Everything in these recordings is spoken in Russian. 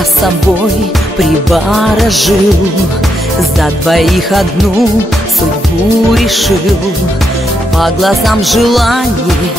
меня с собой приворожил За двоих одну судьбу решил. По глазам желание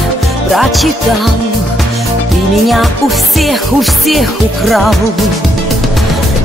прочитал. Ты меня у всех, у всех украл.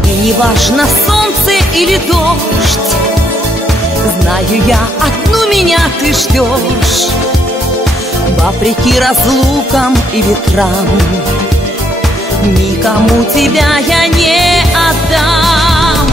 И не важно солнце или дождь Знаю я, одну меня ты ждешь Вопреки разлукам и ветрам Никому тебя я не отдам.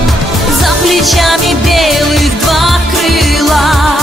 За плечами белых два крыла.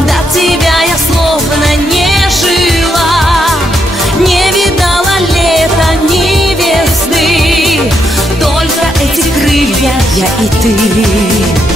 До тебя я словно не жила. Не видала лета ни весны Только эти крылья я и ты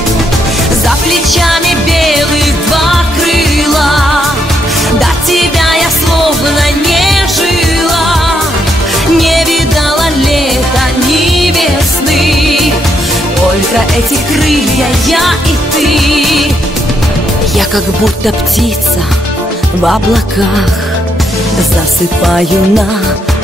эти крылья я и ты. Я как будто птица в облаках Засыпаю на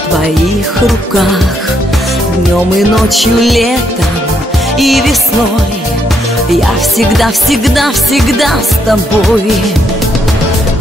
твоих руках. Днем и ночью, летом и весной Я всегда, всегда, всегда с тобой.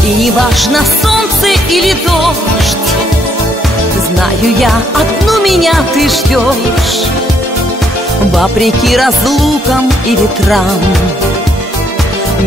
И не важно солнце или дождь Знаю я, одну меня ты ждешь Вопреки разлукам и ветрам.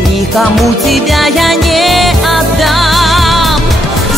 Никому тебя я не отдам.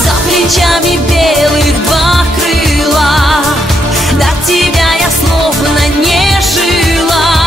За плечами белых два крыла. До тебя я словно не жила.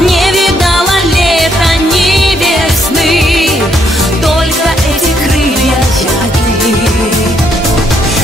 Не видала лета ни весны. Только эти крылья я и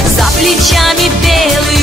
За плечами белых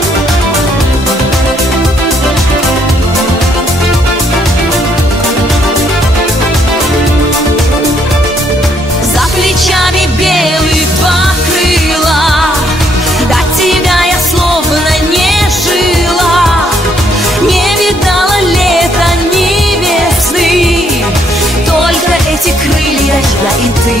эти крылья я и ты.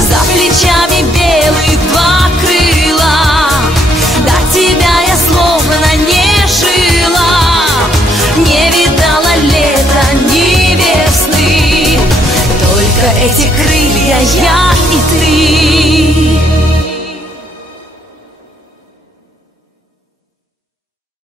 За плечами